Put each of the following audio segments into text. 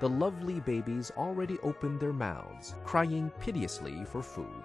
the lovely babies already opened their mouths, crying piteously for food.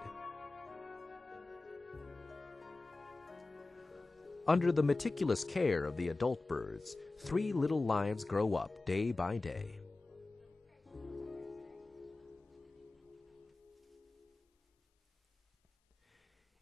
Under the meticulous care of the adult birds, three little lives grow up day by day.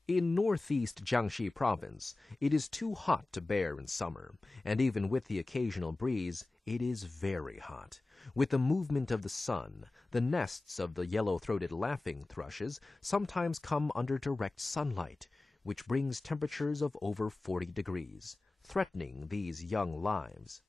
In northeast Jiangxi province, it is too hot to bear in summer, and even with the occasional breeze, it is very hot. With the movement of the sun, the nests of the yellow-throated laughing thrushes sometimes come under direct sunlight, which brings temperatures of over 40 degrees, threatening these young lives.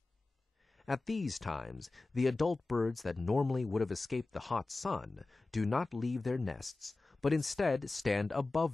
At these times, the adult birds that normally would have escaped the hot sun do not leave their nests, but instead stand above